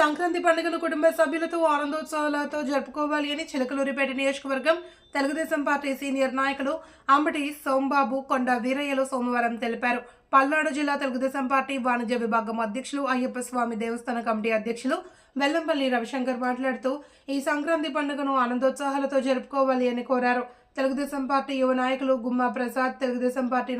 సంక్రాంతి పండుగను కుటుంబ సభ్యులతో ఆనందోత్సవాలతో జరుపుకోవాలి అని చిలకలూరిపేట నియోజకవర్గం తెలుగుదేశం పార్టీ సీనియర్ నాయకులు అంబటి సోంబాబు కొండ వీరయ్యలు సోమవారం తెలిపారు. పల్నాడు జిల్లా తెలుగుదేశం పార్టీ వాణిజ్య విభాగం అధ్యక్షులు అయ్యప్ప స్వామి దేవస్థాన కమిటీ అధ్యక్షులు వెల్లంపల్లి రవిశంకర్ మాట్లాడుతూ ఈ సంక్రాంతి పండుగను ఆనందోత్సాహాలతో జరుపుకోవాలి అని కోరారు. తెలుగుదేశం పార్టీ యువ నాయకులు గుమ్మా ప్రసాద్ తెలుగుదేశం పార్టీ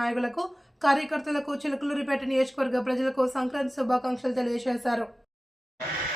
నాయకులకు కార్యకర్తలకు చిలకలూరిపేట నియోజకవర్గ ప్రజలకు సంక్రాంతి శుభాకాంక్షలు తెలియజేశారు.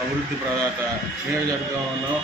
అభివృద్ధి ప్రదాత నియోజకవర్గంలో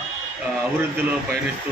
అభివృద్ధిలో పయనిస్తూ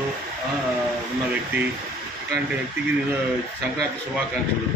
ఉన్న వ్యక్తి ఇట్లాంటి వ్యక్తికి నిరో- సంక్రాంతి శుభాకాంక్షలు.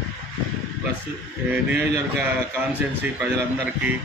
ప్లస్ నియోజకవర్గ కాన్స్టిట్యున్సీ ప్రజలందరికీ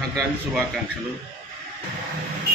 సంక్రాంతి శుభాకాంక్షలు.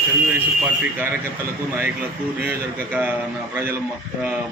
తెలుగుదేశం పార్టీ కార్యకర్తలకు నాయకులకు నియోజకవర్గ ప్రజల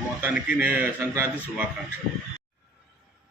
మొత్తానికి నే- సంక్రాంతి శుభాకాంక్షలు.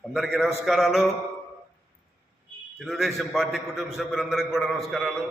అందరికీ నమస్కారాలు. తెలుగుదేశం పార్టీ కుటుంబ సభ్యులందరికీ కూడా నమస్కారాలు.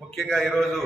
ముఖ్యంగా ఈరోజు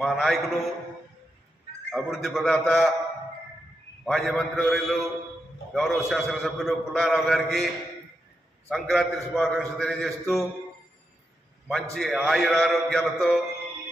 మా నాయకులు అభివృద్ధి ప్రదాత మాజీ మంత్రివర్యులు గౌరవ శాసనసభ్యులు పుల్లారావు గారికి సంక్రాంతి శుభాకాంక్షలు తెలియజేస్తూ మంచి ఆయుర ఆరోగ్యాలతో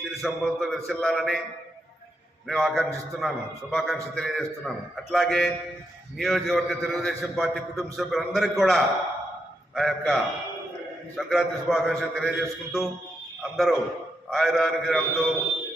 సిరి సంపదతో విరసిల్లాలని మేము ఆకాంక్షిస్తున్నాను శుభాకాంక్షలు తెలియజేస్తున్నాను. అట్లాగే నియోజకవర్గ తెలుగుదేశం పార్టీ కుటుంబ సభ్యులందరికీ కూడా ఆ యొక్క సంక్రాంతి శుభాకాంక్షలు తెలియజేసుకుంటూ అందరూ ఆయురారోగ్యాలతో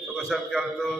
సుఖ సౌఖ్యాలతో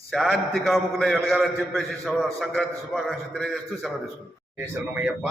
శాంతి కాముకులై ఎలగాలని చెప్పేసి సంక్రాంతి శుభాకాంక్షలు తెలియజేస్తూ సెలవు తీసుకుంటాం ఏ శరణమయ్యప్ప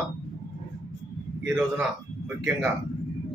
ఈ రోజున ముఖ్యంగా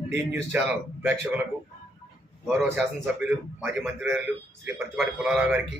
డీ న్యూస్ ఛానల్ ప్రేక్షకులకు గౌరవ శాసనసభ్యులు మాజీ మంత్రివర్యులు శ్రీ ప్రతిపాటి పుల్లారావు గారికి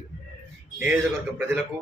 నియోజకవర్గ ప్రజలకు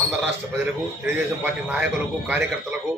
ఆంధ్ర రాష్ట్ర ప్రజలకు తెలుగుదేశం పార్టీ నాయకులకు కార్యకర్తలకు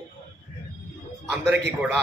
అందరికీ కూడా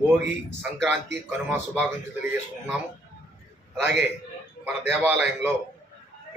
భోగి సంక్రాంతి కనుమ శుభాకాంక్షలు తెలియజేసుకుంటున్నాము. అలాగే మన దేవాలయంలో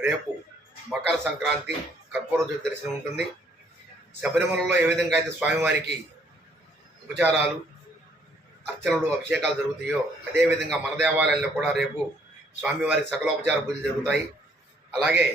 రేపు మకర సంక్రాంతి కర్పూర జ్యోతి దర్శనం ఉంటుంది. శబరిమలలో ఏ విధంగా అయితే స్వామివారికి ఉపచారాలు అర్చనలు అభిషేకాలు జరుగుతాయో అదేవిధంగా మన దేవాలయంలో కూడా రేపు స్వామివారికి సకలోపచార పూజలు జరుగుతాయి. అలాగే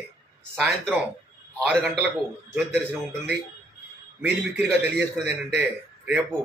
సాయంత్రం ఆరు గంటలకు జ్యోతి దర్శనం ఉంటుంది. మీది మిక్కిరిగా తెలియజేసుకునేది ఏంటంటే రేపు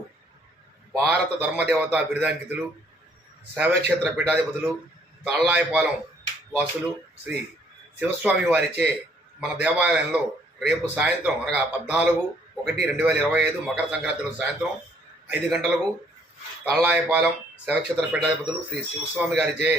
భారత ధర్మదేవత బిరుదాంకితులు శైవక్షేత్ర పీఠాధిపతులు తాళ్ళాయపాలెం వాసులు శ్రీ శివస్వామి వారిచే మన దేవాలయంలో రేపు సాయంత్రం అనగా పద్నాలుగు ఒకటి రెండు వేల ఇరవై ఐదు మకర సంక్రాంతి సాయంత్రం ఐదు గంటలకు తళ్ళాయపాలెం శివక్షేత్ర పీఠాధిపతులు శ్రీ శివస్వామి గారిచే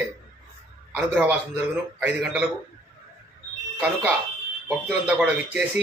అనుగ్రహవాసం జరుగును. ఐదు గంటలకు కనుక భక్తులంతా కూడా విచ్చేసి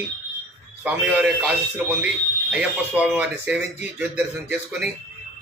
స్వామివారి యొక్క ఆశీస్సులు పొంది అయ్యప్ప స్వామి వారిని సేవించి జ్యోతి దర్శనం చేసుకొని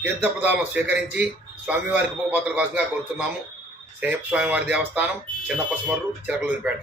తీర్థపదాలను స్వీకరించి స్వామివారికి ఉపపాత్రల కోసంగా కోరుతున్నాము. అయ్యప్ప స్వామివారి దేవస్థానం చిన్నపసుమర్రు చిలకలూరిపేట.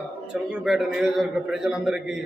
చిలకలపేట నియోజకవర్గ ప్రజలందరికీ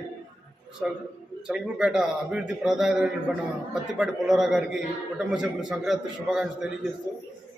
స- చిలకలపేట అభివృద్ధి ప్రాధాన్యమైన పత్తిపాటి పుల్లారావు గారికి కుటుంబ సభ్యులు సంక్రాంతి శుభాకాంక్షలు తెలియజేస్తూ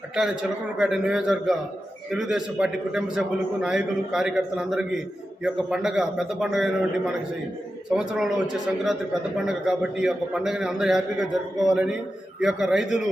అట్లానే చిలకలపేట నియోజకవర్గ తెలుగుదేశం పార్టీ కుటుంబ సభ్యులకు నాయకులు కార్యకర్తలందరికీ ఈ యొక్క పండగ పెద్ద పండుగ అయినటువంటి మనకి సంవత్సరంలో వచ్చే సంక్రాంతి పెద్ద పండుగ కాబట్టి ఈ యొక్క పండుగని అందరూ హ్యాపీగా జరుపుకోవాలని ఈ యొక్క రైతులు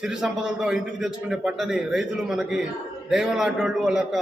సిరి సంపదలతో ఇంటికి తెచ్చుకునే పంటని రైతులు మనకి దైవం లాంటి వాళ్ళు వాళ్ళ యొక్క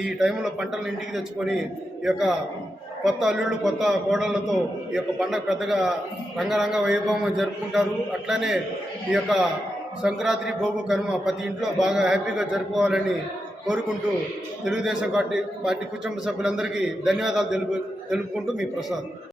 ఈ టైంలో పంటలను ఇంటికి తెచ్చుకొని ఈ యొక్క కొత్త అల్లుళ్ళు కొత్త కోడళ్ళతో ఈ యొక్క పండగ పెద్దగా రంగరంగ వైభవం జరుపుకుంటారు. అట్లానే ఈ యొక్క సంక్రాంతి భోగు కనుమ ప్రతి ఇంట్లో బాగా హ్యాపీగా జరుపుకోవాలని కోరుకుంటూ తెలుగుదేశం పార్టీ పార్టీ కుటుంబ సభ్యులందరికీ ధన్యవాదాలు తెలుపు తెలుపుకుంటూ మీ ప్రసాద్.